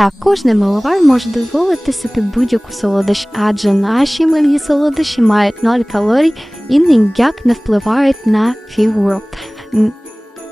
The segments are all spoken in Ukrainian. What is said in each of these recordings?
Так, кожний миловар може дозволити собі будь-яку солодощ, адже наші милі солодощі мають 0 калорій і ніяк не впливають на фігуру.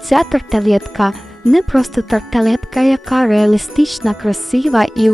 Ця тарталетка не просто тарталетка, яка реалістична, красива і,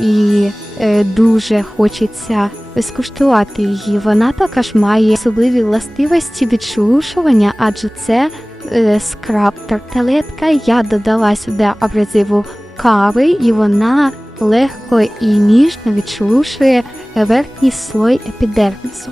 і е, дуже хочеться скуштувати її. Вона також має особливі властивості відшелушування, адже це е, скраб тарталетка. Я додала сюди абразиву кави, і вона легко і ніжно відшелушує верхній слой епідермісу.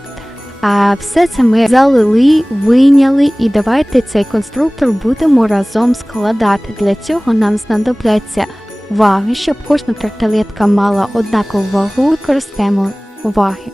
А все це ми залили, вийняли, і давайте цей конструктор будемо разом складати. Для цього нам знадобляться ваги, щоб кожна тарталетка мала однакову вагу, використаємо ваги.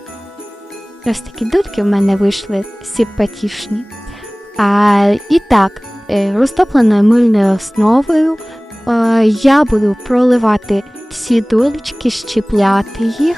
Ось такі дудки в мене вийшли симпатичні. А, і так, е, розтопленою мильною основою е, я буду проливати всі долечки, щіпляти їх.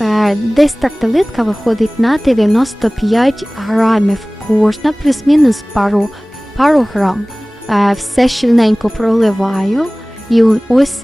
Е, Десь тарталетка виходить на 95 грамів кожна, плюс-мінус пару, пару грам. Е, Все щільненько проливаю. І ось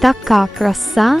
така краса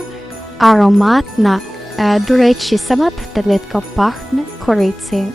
ароматна. Е, До речі, сама тарталетка пахне корицею.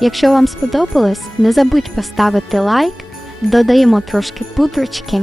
Якщо вам сподобалось, не забудь поставити лайк, додаємо трошки пудрочки.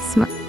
smart.